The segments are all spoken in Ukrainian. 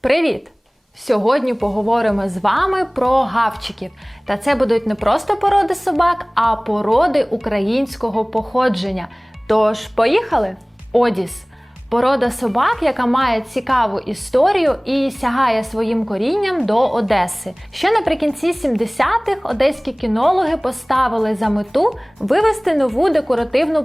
Привіт! Сьогодні поговоримо з вами про гавчиків. Та це будуть не просто породи собак, а породи українського походження. Тож, поїхали! Одіс порода собак, яка має цікаву історію і сягає своїм корінням до Одеси. Ще наприкінці 70-х одеські кінологи поставили за мету вивести нову декоративну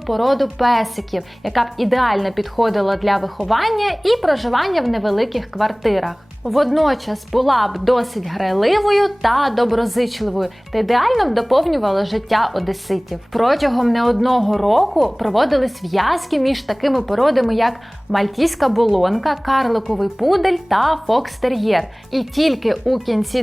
породу песиків, яка б ідеально підходила для виховання і проживання в невеликих квартирах. Водночас була б досить грайливою та доброзичливою та ідеально б доповнювала життя одеситів. Протягом не одного року проводились в'язки між такими породами, як мальтійська болонка, карликовий пудель та фокстер'єр. І тільки у кінці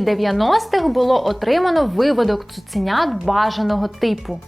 90-х було отримано виводок цуценят бажаного типу.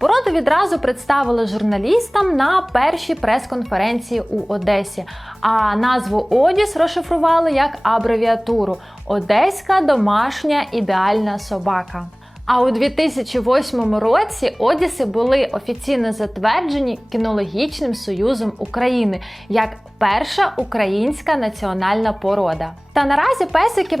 Породу відразу представили журналістам на першій прес-конференції у Одесі, а назву Одіс розшифрували як абревіатуру Одеська домашня ідеальна собака. А у 2008 році Одіси були офіційно затверджені кінологічним союзом України як перша українська національна порода. Та наразі песиків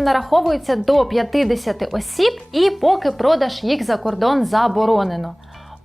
нараховується до 50 осіб, і поки продаж їх за кордон заборонено.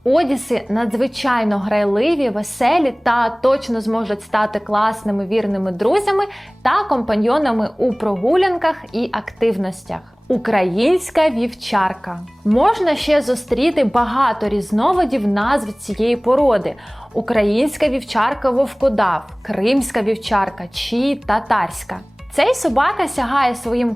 Одіси надзвичайно грайливі, веселі та точно зможуть стати класними вірними друзями та компаньйонами у прогулянках і активностях. Українська вівчарка можна ще зустріти багато різновидів назв цієї породи: українська вівчарка вовкодав, кримська вівчарка чи татарська. Цей собака сягає своїм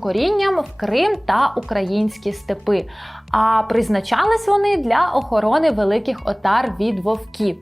корінням в Крим та українські степи, а призначались вони для охорони великих отар від вовків.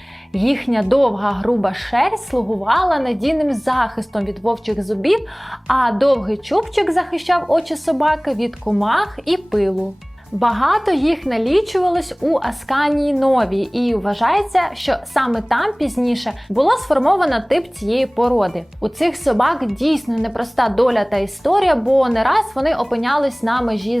Їхня довга груба шерсть слугувала надійним захистом від вовчих зубів, а довгий чубчик захищав очі собаки від комах і пилу. Багато їх налічувалось у Асканії Новій, і вважається, що саме там пізніше була сформована тип цієї породи. У цих собак дійсно непроста доля та історія, бо не раз вони опинялись на межі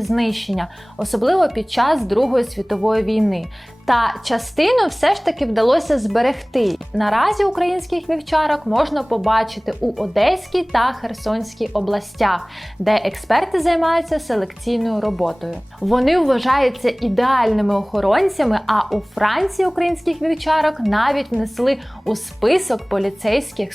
знищення, особливо під час Другої світової війни. Та частину все ж таки вдалося зберегти. Наразі українських вівчарок можна побачити у Одеській та Херсонській областях, де експерти займаються селекційною роботою. Вони вважаються ідеальними охоронцями. А у Франції українських вівчарок навіть внесли у список поліцейських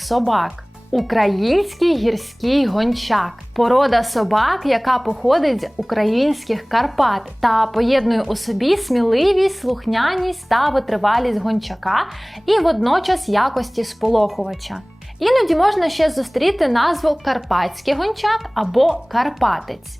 собак. Український гірський гончак порода собак, яка походить з українських Карпат та поєднує у собі сміливість, слухняність та витривалість гончака і водночас якості сполохувача. Іноді можна ще зустріти назву Карпатський гончак або Карпатець.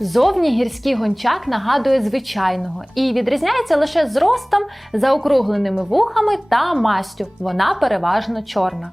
Зовні гірський гончак нагадує звичайного і відрізняється лише зростом, заокругленими вухами та мастю. Вона переважно чорна.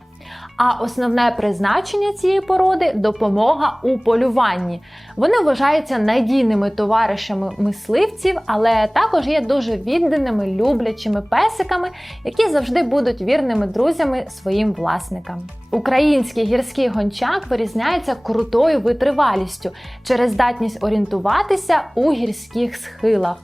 А основне призначення цієї породи допомога у полюванні. Вони вважаються надійними товаришами мисливців, але також є дуже відданими, люблячими песиками, які завжди будуть вірними друзями своїм власникам. Український гірський гончак вирізняється крутою витривалістю через здатність орієнтуватися у гірських схилах.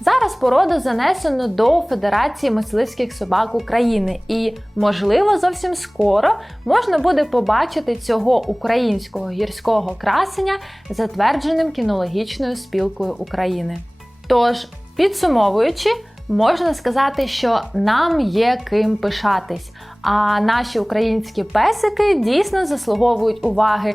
Зараз породу занесено до Федерації мисливських собак України, і, можливо, зовсім скоро можна буде побачити цього українського гірського красення, затвердженим кінологічною спілкою України. Тож, підсумовуючи, можна сказати, що нам є ким пишатись, а наші українські песики дійсно заслуговують уваги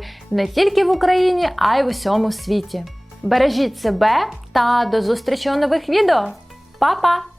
не тільки в Україні, а й в усьому світі. Бережіть себе та до зустрічі у нових відео. Па-па!